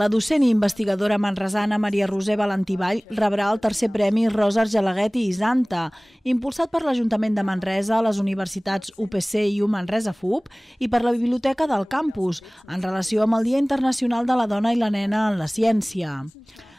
La docent i investigadora manresana Maria Roser Valentí Vall rebrà el tercer premi Rosa Argelaguet i Isanta, impulsat per l'Ajuntament de Manresa, les universitats UPC i U Manresa FUP i per la Biblioteca del Campus, en relació amb el Dia Internacional de la Dona i la Nena en la Ciència.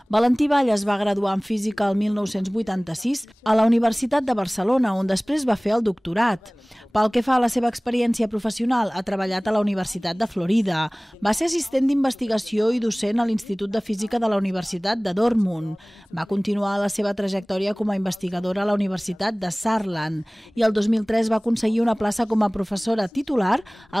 Valentí Vall es va graduar en física el 1986 a la Universitat de Barcelona, on després va fer el doctorat. Pel que fa a la seva experiència professional, ha treballat a la Universitat de Florida. Va ser assistent d'investigació i docent a l'Institut de Física de la Universitat de Dortmund. Va continuar la seva trajectòria com a investigadora a la Universitat de Saarland i el 2003 va aconseguir una plaça com a professora titular a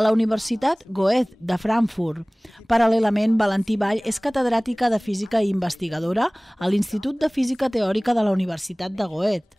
la Universitat Goethe de Frankfurt. Paral·lelament, Valentí Vall és catedràtica de Física i investigadora investigadora a l'Institut de Física Teòrica de la Universitat de Goethe.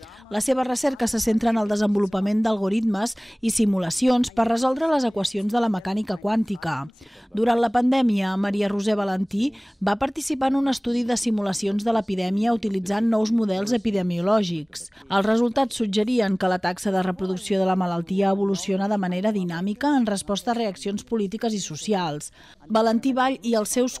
La seva recerca se centra en el desenvolupament d'algoritmes i simulacions per resoldre les equacions de la mecànica quàntica. Durant la pandèmia, Maria Roser Valentí va participar en un estudi de simulacions de l'epidèmia utilitzant nous models epidemiològics. Els resultats suggerien que la taxa de reproducció de la malaltia evoluciona de manera dinàmica en resposta a reaccions polítiques i socials. Valentí Vall i els seus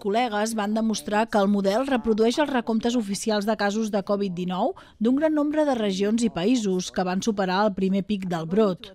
col·legues van demostrar que el model reprodueix els recomptes oficials de casos de Covid-19 d'un gran nombre de regions regions i països que van superar el primer pic del brot.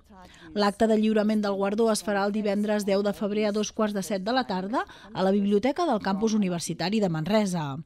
L'acte de lliurament del guardó es farà el divendres 10 de febrer a dos quarts de set de la tarda a la Biblioteca del Campus Universitari de Manresa.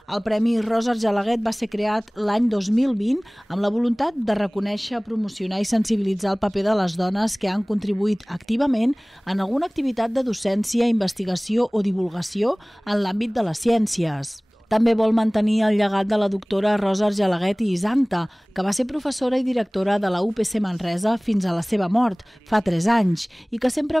El Premi Rosa Argelaguet va ser creat l'any 2020 amb la voluntat de reconèixer, promocionar i sensibilitzar el paper de les dones que han contribuït activament en alguna activitat de docència, investigació o divulgació en l'àmbit de les ciències. També vol mantenir el llegat de la doctora Rosa Argelaguet i Isanta, que va ser professora i directora de la UPC Manresa fins a la seva mort, fa 3 anys, i que sempre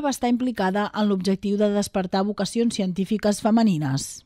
va estar implicada en l'objectiu de despertar vocacions científiques femenines.